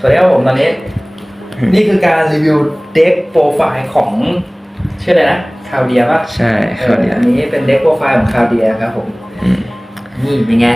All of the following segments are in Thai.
สวัสดีครับผมตอนนี้ นี่คือการรีวิวเด็กโปรไฟล์ของชื่ออะไรนะคาวเดียป่ะใช่ครับเดี๋ยวอันนี้เป็นเด็กโปรไฟล์ของคาวเดียครับผมอืมนี่เป็นไง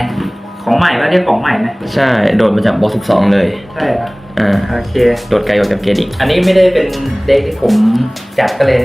ของใหม่ป่ะเรียกของใหม่ไหมใช่โดดมาจากบล็อก12เลยใช่ครับอ่าโอเคโดดไกลกว่ากับเกตอีกอันนี้ไม่ได้เป็นเด็กที่ผมจัดก็เลย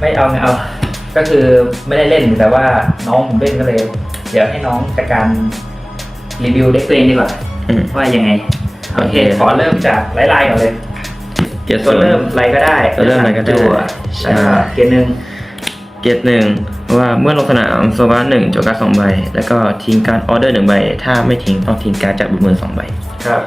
ไม่เอาไม่เอา ก็คือไม่ได้เล่นแต่ว่าน้องผมเล่นก็เลย เดี๋ยวให้น้องจัดการรีวิวเด็กตัวเองดีกว่าอืมว่ายังไง โอเคโอเคขอเริ่มจากไล่ๆก่อนเลยเกตตัวเริ่มอะไรก็ได้ตัวเริ่มอะไรก็ได้จั่วใช่แล้วก็เกียร์หนึ่งเกตหนึ่งว่าเมื่อลงสนามโซบาหนึ่งจบการดสองใบ แล้วก็ทิ้งการดออเดอร์หนึ่งใบ ถ้าไม่ทิ้งต้องทิ้งการดจากบนมือสองใบ ครับ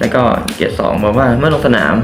แล้วก็เกตสองบอกว่าเมื่อลงสนาม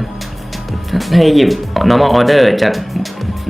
ให้หยิบ normal order จาก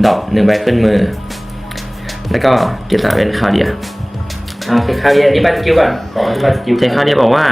ดอกหนึ่งใบขึ้นมือ แล้วก็เกตสามเป็นคาวเดียเอาคือคราวนี้อธิบายสกิลก่อนขออธิบายสกิลเทคข้าวเดียบอกว่า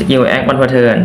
สกิลแอควันพอเทิร์น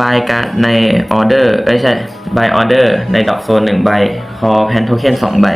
บายการ์ดในออเดอร์เอ้ยใช่บายออเดอร์ในดอกโซนหนึ่งใบคอแพนโทเค็นสองใบ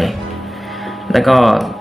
แล้วก็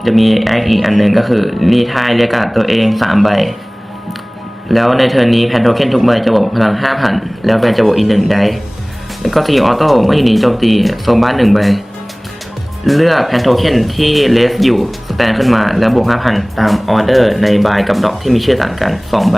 จะมีแอคอีกอันหนึ่งก็คือรีทายเรียกาดตัวเองสามใบ แล้วในเทิร์นนี้แพนโทเค็นทุกใบจะบวกพลังห้าพันแล้วแบนจะบวกอีกหนึ่งได้แล้วก็สกิลออโต้เมื่ออยู่นี้โจมตีโซนบ้านหนึ่งใบ เลือกแพนโทเค็นที่เลสอยู่สแตนขึ้นมาแล้วบวก 5,000 ตามออเดอร์ในบายกับดอกที่มีชื่อต่างกัน 2 ใบ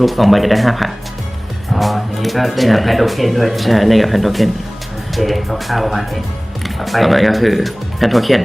ทุกๆ 2 ใบจะได้ 5,000 นี้ก็เล่นกับแพทโทเค็นด้วยใช่ไหมใช่เล่นกับแพนโทเค็นโอเคคร่าวๆประมาณนี้ต่อไปต่อไปก็คือแพนโทเค็น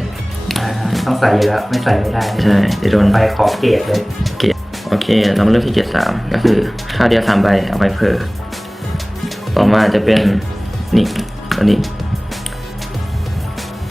อ่าต้องใส่อยู่แล้วไม่ใส่ไม่ได้ใช่เดี๋ยวโดนไปขอเกรดเลยเกตโอเค เรามาเริ่มที่เกตสามก็คือค่าเดียว3ใบเอาไปเพอต่อมาจะเป็นนี่อันนี้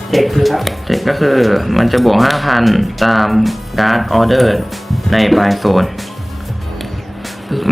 เกรดคือครับเด็กก็คือมันจะบวก5,000ตามการ์ดออเดอร์ในบายโซน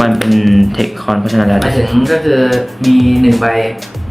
มันเป็นเทคคอนเพราะฉะนั้นแล้วหมายถึงก็คือมีหนึ่งใบ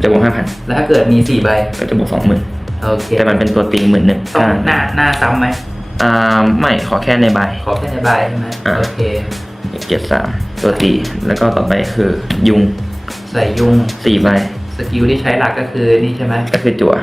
จะบวก5,000แล้วถ้าเกิดมีสี่ใบก็จะบวก20,000โอเคแต่มันเป็นตัวตีหมื่นหนึ่งต้องหน้าหน้าซ้ำไหมอ่าไม่ขอแค่ในใบขอแค่ในใบใช่ไหมอ่าโอเคเกียรติสามตัวตีแล้วก็ต่อไปคือยุง ใส่ยุงสี่ใบสกิลที่ใช้หลักก็คือนี่ใช่ไหมก็คือจั่ว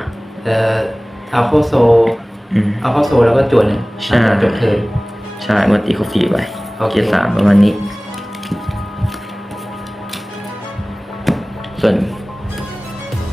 เอ่อเอาเข้าโซอืมเอาเข้าโซแล้วก็จวนหนึ่งใช่จบเทิร์นใช่เมื่อตีครบสี่ใบโอเคเกียรติสามประมาณนี้ ส่วน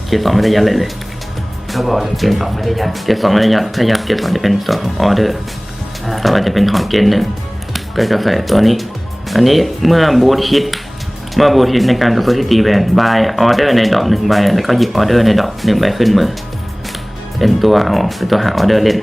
เกียรติสองไม่ได้ยัดเลยเลย ก็บอกเลยเกมสองไม่ได้ยัดเกียรติสองไม่ได้ยัด ถ้ายัดเกียรติสองจะเป็นตัวของออเดอร์อ่าต่อไปจะเป็นของเกณฑ์หนึ่งก็จะใส่ตัวนี้ อันนี้เมื่อบูทฮิต เมื่อบูทฮิตในการต่อสู้ที่ตีแบนบายออเดอร์ในดอกหนึ่งใบ แล้วก็หยิบออเดอร์ในดอกหนึ่งใบขึ้นมือ เป็นตัวเอาเป็นตัวหาออเดอร์เล่น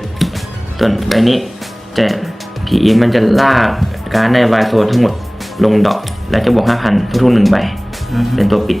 ส่วนใบนี้จะผีมันจะลากการดในบายโซนทั้งหมดลงดอก แล้วจะบวกห้าพันทุกๆหนึ่งใบ อืมเป็นตัวปิด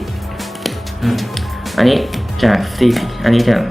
อืมอันนี้จาก C อันนี้จาก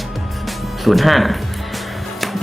ศูนย์ห้า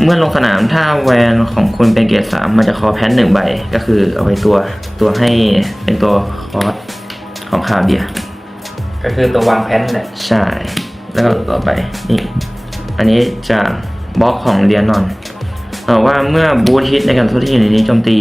เมื่อลงสนามถ้าแวนของคุณเป็นเกียรติสามมันจะคอแพนหนึ่งใบ ก็คือเอาไปตัวตัวให้เป็นตัวคอร์สของคาวเดีย ก็คือตัววางแพนแหละใช่ แล้วก็ต่อไปนี่อันนี้จากบล็อกของเดียนอนบอกว่าเมื่อบูทฮิตในการสู้ที่ยูนิตนี้โจมตี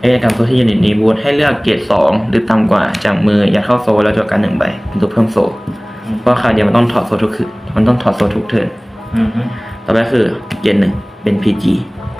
เอ้ยในการสู้ที่ยูนิตนี้บูทให้เลือกเกรดสองหรือต่ำกว่าจากมือยัดเข้าโซลแล้วจดการหนึ่งใบเป็นตัวเพิ่มโซเพราะคราวเดียวมันต้องถอดโซทุกคือมันต้องถอดโซทุกเทิร์นอืมฮึต่อไปคือเกณฑ์หนึ่งเป็น PG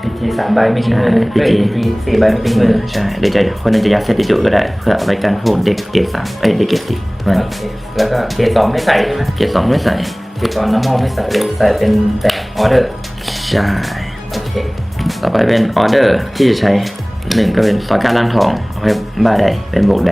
พีจีสามใบไม่ทิ้งมือใช่เฮ้ย PG พีจีสี่ใบไม่ทิ้งมือใช่เดี๋ยวจะคนหนึงจะยัดเซตติจุก็ได้ เพื่อเอาไว้กันพวกเด็กเกรดสามเอ้ยเด็กเกรดสี่ประมาณโอนี้เคแล้วก็เกรดสองไม่ใส่ใช่ไหมเกรดสองไม่ใส่เกรดสองน้ำมอลไม่ใส่เลยใส่เป็นแต่ออเดอร์ใช่โอเคต่อไปเป็นออเดอร์ที่จะใช้ หนึ่งก็เป็นซอสการล่างทองเอาไว้บ้าใดเป็นโบกใด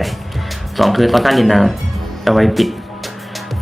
สองคือซอสการดินน้ำเอาไว้ปิด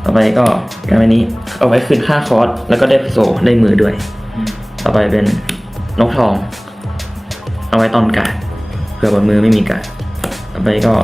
ต่อไปก็การนี้เอาไว้คืนค่าคอร์สแล้วก็ได้โซได้มือด้วยอืมต่อไปเป็นนกทอง เอาไว้ตอนการดเผื่อบนมือไม่มีการดต่อไปก็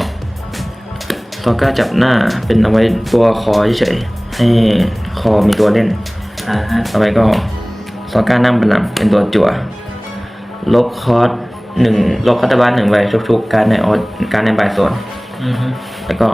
ซอก้าจับหน้าเป็นเอาไว้ตัวคอเฉยๆให้คอมีตัวเล่นอ่าฮะต่อไปก็ซอก้านั่งเป็นหลังเป็นตัวจั่วลบคอร์ส หนึ่งลบคอร์ตบ้านหนึ่งใบทุกๆการดในออการดในบายโซนอืมฮึแล้วก็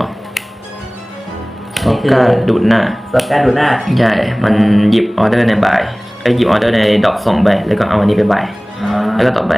ซอก้าดูดหน้า สแกนดูหน้าใช่ มันหยิบออเดอร์ในบายไอ้ยหยิบออเดอร์ในดอกสองใบ แล้วก็เอาอันนี้ไปบายอ่าแล้วก็ต่อไป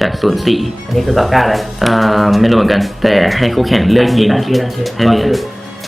จากศูนย์สี่อันนี้คือสแกนอะไรอ่าไม่รู้เหมือนกัน แต่ให้คู่แข่งเลือกยิง ตั้งชื่อตั้งชื่อให้มีขอชื่อ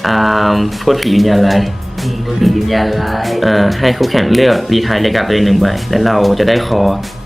อ่าพูดผีวิญญาณร้ายนี่บุหรี่วิญญาณร้ายเอ่อให้คู่แข่งเลือกรีไทายเลกับตัวเองหนึ่งใบแล้วเราจะได้คอ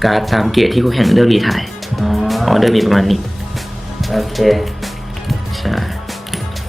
การ์ดตามเกรดที่คู่แข่งเลือกรีไทายอ๋อออเดอร์มีประมาณนี้โอเคใช่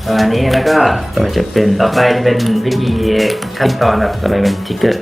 ประมาณนี้แล้วก็ต่อไปจะเป็นต่อไปจะเป็นวิธีขั้นตอนแบบต่อไปเป็นทิกเกอร์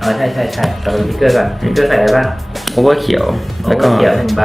อ๋อใช่ใช่ใช่ต่อไปพิกเกอร์ก่อนพิกเกอร์ใส่อะไรบ้างโอเวอร์เขียวแล้แล้ววก็ก็เขียวหนึ่งใบ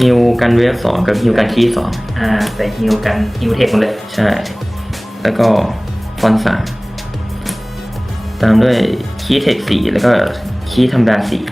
ฮิวกันเวฟสองกับฮิวกันคีย์สองอ่าใส่ฮิวกันฮิวเทคหมดเลย ใช่ แล้วก็ฟอนต์สามตามด้วยคีย์เทคสี่แล้วก็คีย์ธรรมดาสี่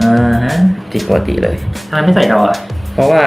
อ่าฮะที่ปกติเลย ทำไมไม่ใส่ดอกอะเพราะว่า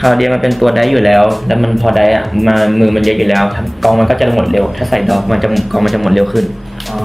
คราวเดียวมันเป็นตัวได้อยู่แล้ว แล้วมันพอได้อะมามือมันเยอะอยู่แล้วทำกองมันก็จะหมดเร็ว ถ้าใส่ดอกมันจะกองมันจะหมดเร็วขึ้น อ๋อ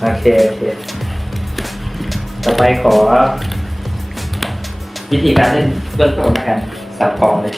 โอเคโอเค ต่อไปขอ วิธีการเล่นเบื้องต้นแล้วกันสับกองเลย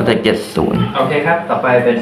ตั้งแต่เจ็ดศูนย์โอเคครับ ต่อไปเป็น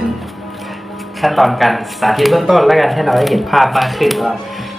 ขั้นตอนการสาธิตเบื้องต้น แล้วกันให้เราได้เห็นภาพมากขึ้นว่า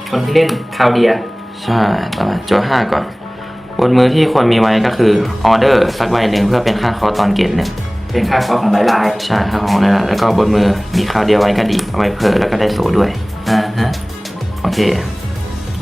คนที่เล่นคาวเดีย ใช่ต่อมาโจห้าก่อน บนมือที่ควรมีไว้ก็คือออเดอร์สักใบหนึ่งเพื่อเป็นค่าคอตอนเกตหนึ่งเป็นค่าคอของหลายลายใช่ค่าของนั่นแหละแล้วก็บนมือมีคราวเดียวไว้ก็ดีเอาไว้เพอแล้วก็ได้โซด้วย อ่าฮะ โอเค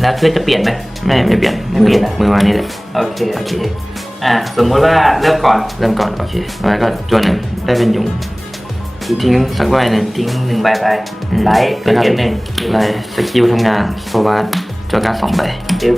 แล้วเพื่อจะเปลี่ยนไหมไม่ไม่เปลี่ยนไม่เปลี่ยนอะมือมานี่เลยโอเค โอเค อ่าสมมุติว่าเริ่มก่อนเริ่มก่อน โอเคแล้วก็จวนหนึ่งได้เป็นยุงทิ้งสักใบหนึ่งทิ้งหนึ่งใบไปอืมไลท์เพื่อเก็บหนึ่งลายสกิลทำงานโซวาร์จวการ์ดสองใบจึ๊บ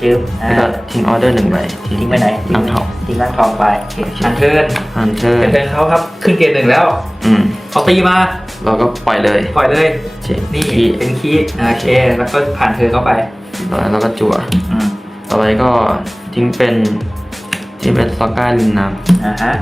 จึ๊บอ่าแล้วก็ทิ้งออเดอร์หนึ่งใบทิ้งไปไหนน้ำทองทิ้งล่างทองไปโอเคอันเทิร์นฮันเตอร์เป็นเทิร์นเขาครับขึ้นเกรดหนึ่งแล้วอืมเขาตีมา เราก็ปล่อยเลย ปล่อยเลยเช็คนี่ที่เป็นคีย์โอเคแล้วก็ผ่านเธอเข้าไปแล้วก็จั่วอืมต่อไปก็ ทิ้งเป็นทิ้งเป็นซอก้าลินน้อ่าฮะ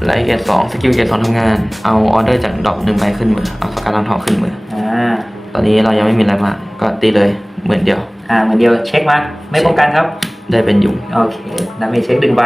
ำไลท์เกตสองสกิลเกตสองทำงาน เอาออเดอร์จากดอกหนึ่งใบขึ้นมือ เอาซอก้าลังทองขึ้นมือ อ่าตอนนี้เรายังไม่มีอะไรมากก็ตีเลยเหมือนเดียว อ่าเหมือนเดียวเช็คมาไม่ป้องกันครับได้เป็นยุงโอเคดาเมจเช็คดึงใบ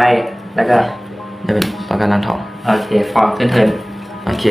แล้วก็ได้เป็นซอก้าลังทอง โอเคฟอร์มขึ้นเทิร์นโอเค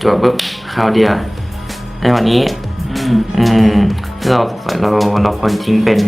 จั่วปุ๊บคราวเดียว ในวันนี้ อืมอืมที่เราเราเราควรทิ้งเป็น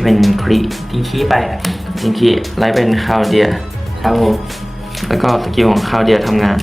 ที่เป็นคลีทิ้งคีย์ไปอะทิ้งคีไลท์เป็นคราวเดียครับผมแล้วก็สกิลของคราวเดียทำงาน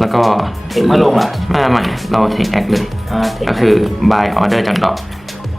แล้วก็เทคเมื่อลงอะไม่ไม่เราเทคแอคเลย อ่าเทคก็คือ buy order จากดอก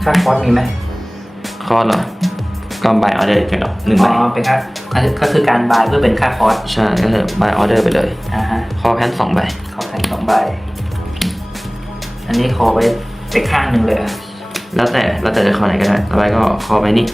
ค่าคอร์สมีไหมคอร์สเหรอก็ buy order จากดอกหนึ่งอ๋ใบอเป็นค่าก็คือก็คือการบายเพื่อเป็นค่าคอร์สใช่ก็คือ buy order ไปเลยอ่าฮะคอแพนสองใบ ขอแข่งสองใบ อันนี้ขอไว้ไปข้างหนึ่งเลยอะ แล้วแต่แล้วแต่จะคอไหนก็ได้ต่อไปก็คอไปนี่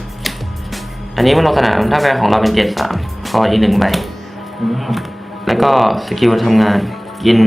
อันนี้มันลงสนามถ้าแบของเราเป็นเกรดสามคออีกหนึ่งใบอืมแล้วก็สกิลทำงาน กิน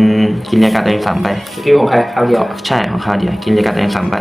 กินยากาศตัวเองสามใบสกิลของใครคราวเดียวใช่ของคราวเดียว กินยากาศตัวเองสามใบ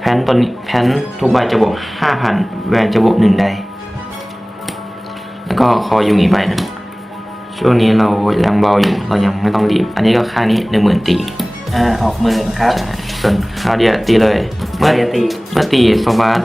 แพนตัวนี้แพนทุกใบจะบวกห้าพันแวนจะบวกหนึ่งใดแล้วก็คอยุงอีกใบหนึ่งช่วงนี้เรายังเบาอยู่เรายังไม่ต้องรีบ อันนี้ก็ค่านี้หนึ่งหมื่นตี อ่าออกมือนะครับใช่ส่วนคราวเดียวตีเลย เมื่เมื่ออตีเมื่อตีโซบาส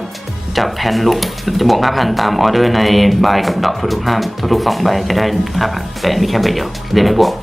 จับแพนลุกจะบวกห้าพันตามออเดอร์ในใบกับดอกทุกๆห้าทุกๆสองใบจะได้ห้าพันแต่มีแค่ใบเดียวเลยไม่บวก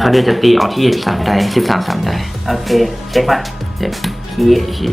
คราวเดียวจะตีออกที่สามใดสิบสามสามใดโอเค เช็คมาเจ็บคีย์ฮิ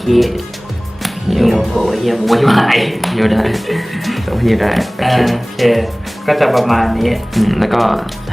คีย์ฮิเฮียวโอ้ยเฮียหมูชิบหายฮิวได้ต้องฮิวได้ โออ่าเคโอเค ก็จะประมาณนี้อืมแล้วก็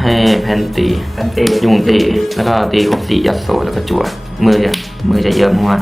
ให้แพนตี สันตียุงตีแล้วก็ตีหกสี่ยัดโซแล้วก็จั่วมือจะมือจะเยอะมาก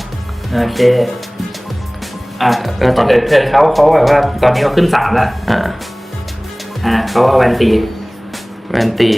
โอเค อะเออตอนเดินเธอเขาเขาแบบว่า ตอนนี้เขาขึ้นสามแล้ว อ่าอ่าเขาเอาแวนตี แวนตี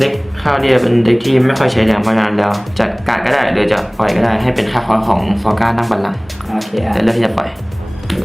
เด็กข้าวเดียเป็นเด็กที่ไม่ค่อยใช้แรงมานานแล้ว จะกาดก็ได้หรือจะปล่อยก็ได้ให้เป็นค่าคอร์สของซอก้านั่งบัลลังก์โอเคอะแต่เลือกที่จะปล่อย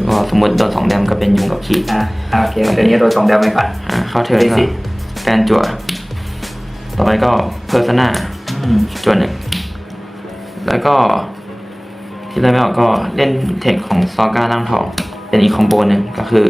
ก็สมมติโดนสองแดมก็เป็นยุงกับขีดอะอะโอเคเดี๋ยวนี้โดนสองเดวไปก่อนอ่าเข้าเทิร์นไปก็สิแฟนจั่วต่อไปก็เพอร์ซนาอืมจั่วหนึ่งแล้วก็ที่ได้ไม่ออกก็เล่นเทคของซอก้านั่งทองเป็นอีกคอมโบหนึ่งก็คือ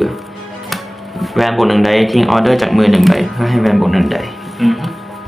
แวนบวกหนึ่งไดทิ้งออเดอร์จากมือหนึ่งใบเพื่อให้แวนบวกหนึ่งไดอืม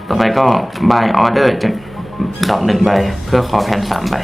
ต่อไปก็ buy order จากดอกหนึ่งใบเพื่อคอแพนสามใบ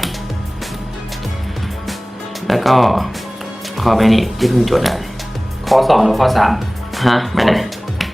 แล้วก็ คอใบนี้ที่เพิ่งจดได้ข้อสองหรือข้อสามฮะไม่ได้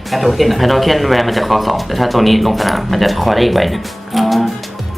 แค่โทเค็นอะแพนโทเคนแวนมันจะคอสองแต่ถ้าตัวนี้ลงสนามมันจะคอได้อีกใบหนึงอ๋อ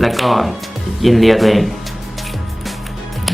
แล้วก็กินเรียตัวเอง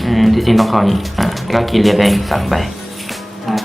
อืมที่จริงต้องคอนี้อ่าแล้วก็กินเรียตัวเองสามใบอ่า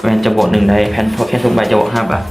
แวนจะบวกหนึ่งได้แพนโทเคนทุกใบจะบวกห้าบาท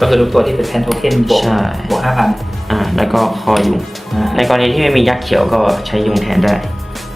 ก็คือทุกตัวที่เป็นแทนโทเค็นบวกใช่ บวกห้าพันอ่า แล้วก็คอยุง อ่าในกรณีที่ไม่มียักษ์เขียวก็ใช้ยุงแทนได้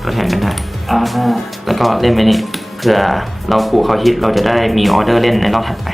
ก็แทนกันได้ อ่าฮะแล้วก็เล่นไปนี่ เผื่อเราขู่เขาฮิตเราจะได้มีออเดอร์เล่นในรอบถัดไป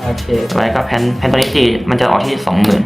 อโอเคต่อไปก็แพนแพนตัวนี้ตีมันจะออกที่สองหมื่น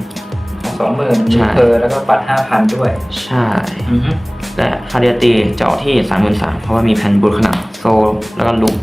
สองหมื่นใช่มีเพอร์แล้วก็ปัดห้าพันด้วยใช่ อือฮึและคาเดียตีจะออกที่สามหมื่นสามเพราะว่ามีแผ่นบูทขนาดโซลแล้วก็ลุก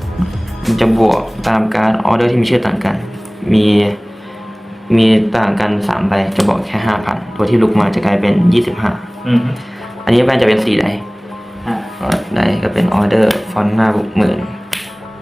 มันจะบวกตามการออเดอร์ที่มีชื่อต่างกัน มีมีต่างกันสามใบจะบอกแค่ห้าพันตัวที่ลุกมาจะกลายเป็นยี่สิบห้าอือฮึอันนี้แบนจะเป็นสี่ไดอ่าก็ได้ก็เป็นออเดอร์ฟอนต์หน้าบุกหมื่น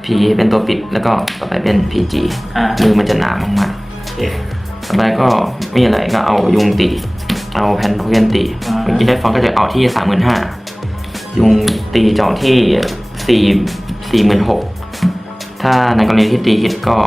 P เป็นตัวปิดแล้วก็ต่อไปเป็น PG อ่ามือมันจะหนามากโอเค ๆต่อไปก็ไม่มีอะไรก็เอายุงตี เอาแผ่นโทเค็นตีอ่า เมื่อกี้ได้ฟอนต์ก็จะเอาที่สามหมื่นห้ายุงตีจะเอาที่สี่สี่หมื่นหกถ้าในกรณีที่ตีฮิตก็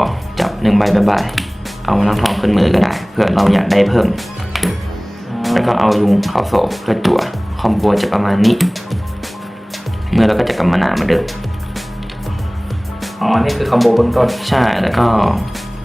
จับหนึ่งใบบายบายเอาน้ำทองขึ้นมือก็ได้เพื่อเราอยากได้เพิ่ม แล้วก็เอายุงเข้าโซ่เพื่อจั่วคอมโบจะประมาณนี้ เมื่อเราก็จะกลับมาหนาเหมือนเดิม อ๋อ นี่คือคอมโบเบื้องต้น ใช่แล้วก็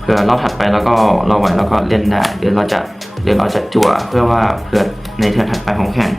เผื่อรอบถัดไปแล้วก็เราไหวแล้วก็เล่นได้หรือเราจะหรือเราจะจั่วเพื่อว่าเผื่อในเทิร์นถัดไปของแข่ง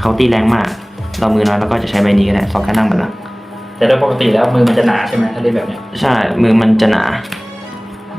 เขาตีแรงมาก เรามือน้อยเราก็จะใช้ใบนี้ก็ได้สองการนั่งบัลลังก์แต่โดยปกติแล้วมือมันจะหนาใช่ไหมถ้าเล่นแบบเนี้ยใช่มือมันจะหนา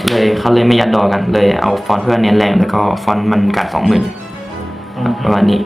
เลยเขาเลยไม่ยัดดอกัน เลยเอาฟอนต์เพื่อเน้นแรงแล้วก็ฟอนต์มันกัดสองหมื่นอืมประมาณนี้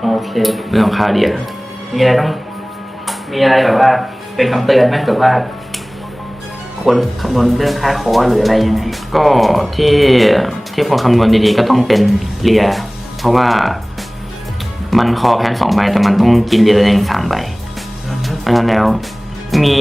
โอเคเรื่องของคาเดียมีอะไรต้อง มีอะไรแบบว่า เป็นคำเตือนไหมแบบว่าควรคำนวณเรื่องค่าคอร์สหรืออะไรยังไง ก็ที่ที่ควรคำนวณดีๆก็ต้องเป็นเรีย เพราะว่ามันคอแพนสองใบแต่มันต้องกินเรียแรงสามใบเพราะฉะนั้นแล้ว มี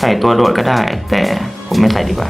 ใส่ตัวโดดก็ได้ แต่ผมไม่ใส่ดีกว่า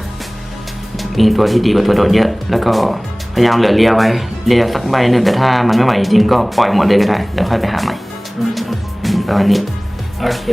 มีตัวที่ดีกว่าตัวโดดเยอะ แล้วก็พยายามเหลือเรียไว้เรียสักใบหนึ่งแต่ถ้ามันไม่ไหวจริงๆก็ปล่อยหมดเลยก็ได้เดี๋ยวค่อยไปหาใหม่อืมอืมประมาณนี้โอเค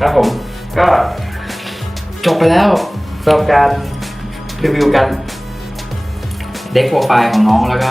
ครับผมก็จบไปแล้วสำหรับการรีวิวกันเด็กโปรไฟล์ของน้องแล้วก็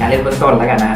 การเล่นเบื้องต้นแล้วกันนะ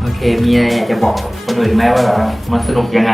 โอเค มีอะไรอยากจะบอกคนอื่นไหมว่าแบบว่ามันสนุกยังไง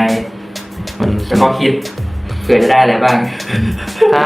มันแล้วก็คิดเผื่อจะได้อะไรบ้าง ถ้า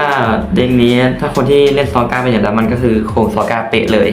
เด็กนี้ถ้าคนที่เล่นซอก้าเป็นอย่างแล้วมันก็คือโครงซอก้าเป๊ะเลย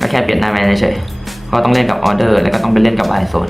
ก็แค่เปลี่ยนหน้าแมนเฉยๆเพราะต้องเล่นกับออเดอร์ แล้วก็ต้องไปเล่นกับไอโซน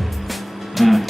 อืมอื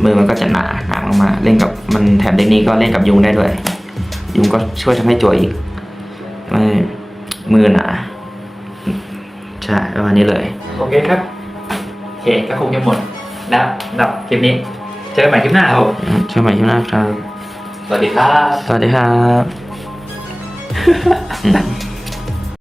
มมือมันก็จะหนาหนามากๆเล่นกับมันแถมเด็กนี้ก็เล่นกับยุงได้ด้วย ยุงก็ช่วยทำให้จั่วอีกไม่มือหนาใช่ประมาณนี้เลย โอเคครับโอเคก็คงจะหมดแล้วสำหรับคลิปนี้ เจอกันใหม่คลิปหน้าครับเจอกันใหม่ที่หน้าครับ สวัสดีครับ สวัสดีครับ